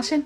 আসেন।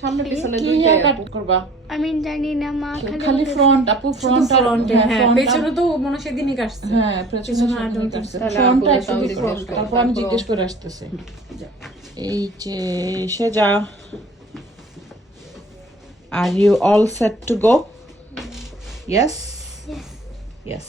সামনে পিছনে কি দুইটাই হেয়ার কাট আপু। করবা আমি জানি না মা খালি ফ্রন্ট আপু ফ্রন্ট আর হ্যাঁ পেছনে তো মনে সেদিনই কাটছে। হ্যাঁ পেছনে সামনে কাটছে। তাহলে ফ্রন্টটা আপুরা একটু তাহলে দিতে হবে। জিজ্ঞেস করো। তারপর আমি জিজ্ঞেস করে আসতেছি। এই যে Seja are you all set to go yes yes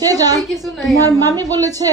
Seja সত্যি কিছু তোমার মামি বলেছে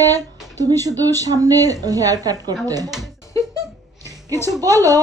তুমি শুধু সামনে হেয়ার কাট করতে। কিছু বলো।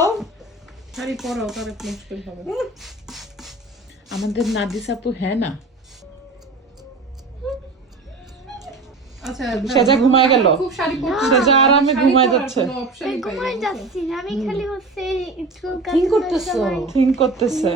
শাড়ি পরাও তার একটু মুশকিল হবে। আমাদের নাদিস আপু হ্যাঁ না? আচ্ছা সেজা ঘুমায় গেল। খুব শাড়ি পরতে সেজা আরামে ঘুমায় যাচ্ছে। আমি খালি হচ্ছে করতেছো? সময় থিঙ্ক করতেছে।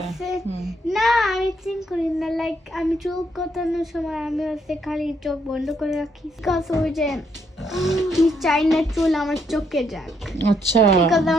না আমি চিন্তা করি না লাইক আমি চুল কাটানোর সময় আমি হচ্ছে খালি চোখ বন্ধ করে রাখি। বিকজ হয়ে যে আমি চাই না চুল আমার চোখে যাক। আচ্ছা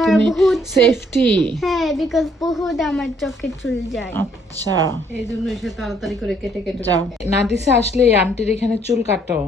তুমি সেফটি হ্যাঁ বিকজ বহুত আমার চোখে চুল যায়। আচ্ছা। এই জন্য এসে তাড়াতাড়ি করে কেটে কেটে যাও। নাদিসা আসলে এই আন্টির এখানে চুল কাটো।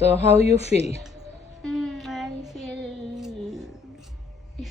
তো how you feel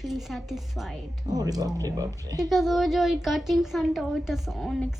feel satisfied. ওরে বাপরে বাপরে। Because ওই যে ওই কাটিং সাউন্ডটা ওইটা অনেক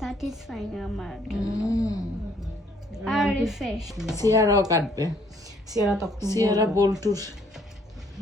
স্যাটিসফাইং আমার আর রিফ্রেশ সিয়ারাও কাটবে। সিয়ারা তখন সিয়ারা বল্টুর।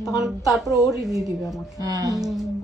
তখন তারপর ও রিভিউ দিবে আমাকে। হ্যাঁ।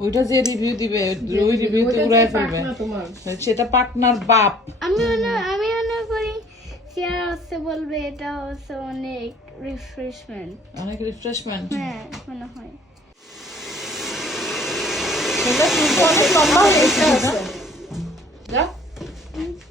ওইটা যে রিভিউ দিবে ওই রিভিউতে ওইটা যে উড়াই ফেলবে। তোমার। সেটা পাকনার বাপ। আমি মনে আমি মনে করি চেয়ার হচ্ছে বলবে এটা হচ্ছে অনেক রিফ্রেশমেন্ট অনেক রিফ্রেশমেন্ট হ্যাঁ মনে হয়।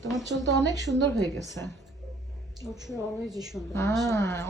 তোমার চুল তো অনেক সুন্দর হয়ে গেছে হ্যাঁ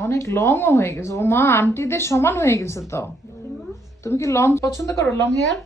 অনেক লংও হয়ে গেছে। ও মা আন্টিদের সমান হয়ে গেছে তো। তুমি কি লং পছন্দ করো? লং হেয়ার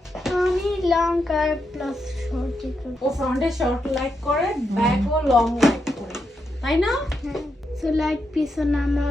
আমি লং আর প্লাস শর্ট ও ফ্রন্টে শর্ট লাইক করে ব্যাক ও লং লাইক করে। তাই না? হ্যাঁ। সো লাইক পিছনে আমরা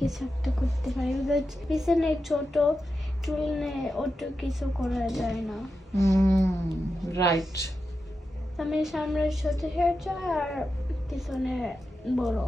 কিছু একটা করতে পারি। পিছনে ছোট চুল নেই ওটা কিছু করা যায় না। রাইট আমি সামনে ছোট হেয়ার চাই আর পিছনে বড়।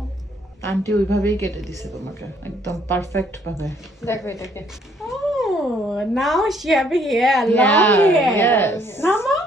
আন্টি ওইভাবেই কেটে দিছে তোমাকে একদম পারফেক্ট ভাবে। দেখো এটাকে। Oh, now she have hair, long Yeah, hair. yes. না মা?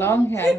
লং হেয়ার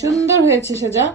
সুন্দর হয়েছে সেজা।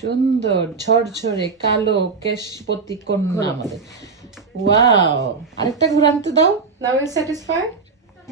সুন্দর ঝরঝরে কালো কেশপতি কন্যা আমাদের। ওয়াও আরেকটা ঘুরানতে দাও। নাও ইউ স্যাটিসফাইড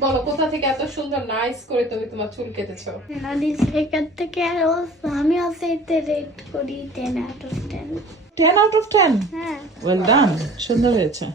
বলো কোথা থেকে এত সুন্দর নাইস করে তুমি তোমার চুল কেটেছো? নানি সেখান থেকে আর ও- আমি অসাইতে এতে রেট করি ten out of ten ten out of 10 হ্যাঁ। ওয়েল ডান সুন্দর হয়েছে।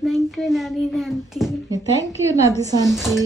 থ্যাংক ইউ নাদি আন্টি থ্যাংক ইউ নাদি আন্টি